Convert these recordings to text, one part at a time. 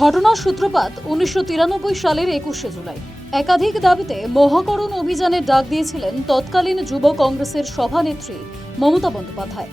ঘটনার সূত্রপাত উনিশশো তিরানব্বই সালের একুশে জুলাই। একাধিক দাবিতে মহাকরণ অভিযানের ডাক দিয়েছিলেন তৎকালীন যুব কংগ্রেসের সভানেত্রী মমতা বন্দ্যোপাধ্যায়।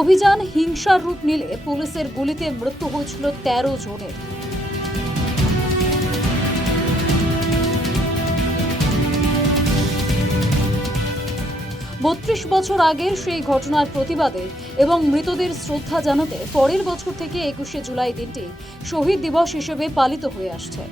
অভিযান হিংসার রূপ নিলে পুলিশের গুলিতে মৃত্যু হয়েছিল তেরো জনের। বত্রিশ বছর আগের সেই ঘটনার প্রতিবাদে এবং মৃতদের শ্রদ্ধা জানাতে পরের বছর থেকে একুশে জুলাই দিনটি শহীদ দিবস হিসেবে পালিত হয়ে আসছে।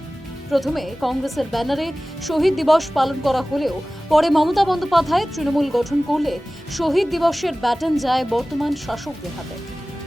প্রথমে কংগ্রেসের ব্যানারে শহীদ দিবস পালন করা হলেও পরে মমতা বন্দ্যোপাধ্যায় তৃণমূল গঠন করলে শহীদ দিবসের ব্যাটন যায় বর্তমান শাসকদের হাতে।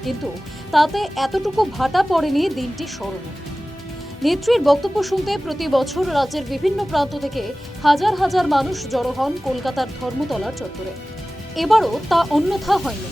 কিন্তু তাতে এতটুকু ভাটা পড়েনি দিনটি স্মরণে। নেত্রীর বক্তব্য শুনতে প্রতি বছর রাজ্যের বিভিন্ন প্রান্ত থেকে হাজার হাজার মানুষ জড়ো হন কলকাতার ধর্মতলার চত্বরে। এবারও তা অন্যথা হয়নি।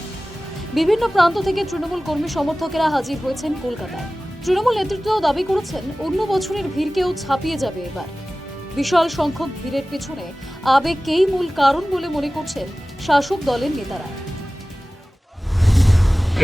বিভিন্ন প্রান্ত থেকে তৃণমূল কর্মী সমর্থকেরা হাজির হয়েছেন কলকাতায়। তৃণমূল নেতৃত্ব দাবি করেছেন, অন্য বছরের ভিড়কেও ছাপিয়ে যাবে এবার। বিশাল সংখ্যক ভিড়ের পেছনে আবেগকেই মূল কারণ বলে মনে করছেন শাসক দলের নেতারা।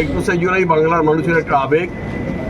একুশে জুলাই বাংলার মানুষের একটা আবেগ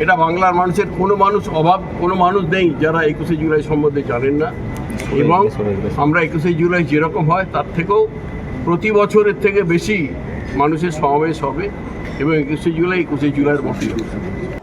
এটা বাংলার মানুষের কোনো মানুষ অভাব কোনো মানুষ নেই যারা একুশে জুলাই সম্বন্ধে জানেন না। এবং আমরা একুশে জুলাই যেরকম হয় তার থেকেও প্রতি বছরের থেকে বেশি মানুষের সমাবেশ হবে এবং একুশে জুলাই একুশে জুলাইয়ের হবে।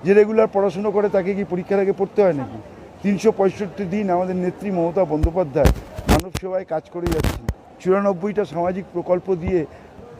যে রেগুলার পড়াশুনো করে তাকে কি পরীক্ষার আগে পড়তে হয় নাকি? তিনশো পঁয়ষট্টি দিন আমাদের নেত্রী মমতা বন্দ্যোপাধ্যায় মানব সেবায় কাজ করে যাচ্ছেন। চুরানব্বইটা সামাজিক প্রকল্প দিয়ে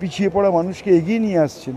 পিছিয়ে পড়া মানুষকে এগিয়ে নিয়ে আসছেন।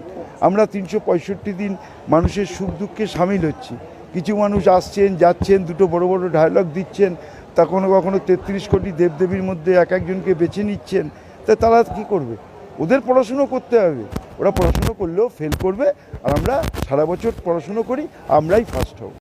আমরা তিনশো পঁয়ষট্টি দিন মানুষের সুখ দুঃখে সামিল হচ্ছি। কিছু মানুষ আসছেন, যাচ্ছেন, দুটো বড় বড় ডায়লগ দিচ্ছেন, তা কোনো কখনো তেত্রিশ কোটি দেবদেবীর মধ্যে এক একজনকে বেছে নিচ্ছেন, তা তারা কি করবে? ওদের পড়াশুনো করতে হবে। ওরা পড়াশুনো করলেও ফেল করবে, আর আমরা সারা বছর পড়াশুনো করি, আমরাই ফার্স্ট হব।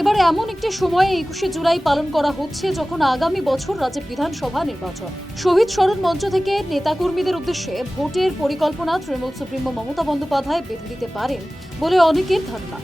এবারে এমন একটি সময়ে একুশে জুলাই পালন করা হচ্ছে যখন আগামী বছর রাজ্যে বিধানসভা নির্বাচন। শহীদ স্মরণ মঞ্চ থেকে নেতাকর্মীদের উদ্দেশ্যে ভোটের পরিকল্পনা তৃণমূল সুপ্রিমো মমতা বন্দ্যোপাধ্যায় বেঁধে দিতে পারেন বলে অনেকের ধারণা।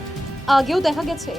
আগেও দেখা গেছে,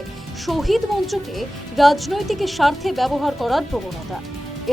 শহীদ মঞ্চকে রাজনৈতিক স্বার্থে ব্যবহার করার প্রবণতা।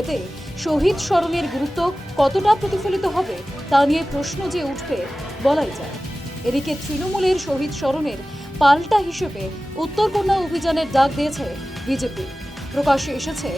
এতে শহীদ স্মরণের গুরুত্ব কতটা প্রতিফলিত হবে তা নিয়ে প্রশ্ন যে উঠবে বলাই যায়। এদিকে তৃণমূলের শহীদ স্মরণের পাল্টা হিসেবে উত্তরকন্যা অভিযানের ডাক দিয়েছে বিজেপি। প্রকাশ্যে এসেছে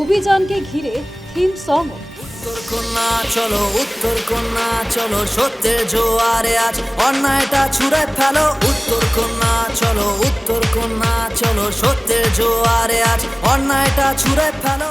অভিযানকে ঘিরে থিম সং। উত্তর কন্যা চলো উত্তর কন্যা চলো সত্যের জোয়ারে আজ অন্যায়টা ছুড়ে ফেলো। উত্তর কন্যা চলো উত্তর কন্যা চলো সত্যের জোয়ারে আজ অন্যায়টা ছুড়ে ফেলো।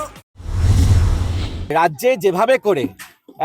রাজ্যে যেভাবে করে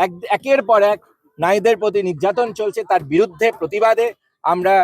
এক একের পর এক নারীদের প্রতি নির্যাতন চলছে তার বিরুদ্ধে প্রতিবাদে আমরা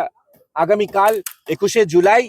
আগামীকাল একুশে জুলাই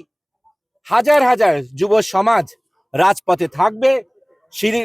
হাজার হাজার যুব সমাজ রাজপথে থাকবে। সিঁড়ি,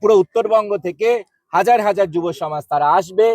পুরো উত্তরবঙ্গ থেকে হাজার হাজার যুব সমাজ তারা আসবে।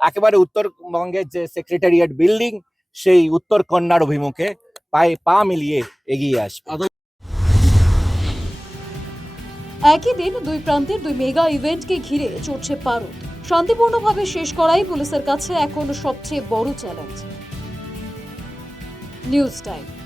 একেবারে উত্তরবঙ্গের যে সেক্রেটারিয়েট বিল্ডিং সেই উত্তর কন্যার অভিমুখে পায়ে পা মিলিয়ে এগিয়ে আসবে। একই দিন দুই প্রান্তের দুই মেগা ইভেন্টকে ঘিরে চড়ছে পারদ। শান্তিপূর্ণভাবে শেষ করাই পুলিশের কাছে এখন সবচেয়ে বড় চ্যালেঞ্জ নিউজ টাইম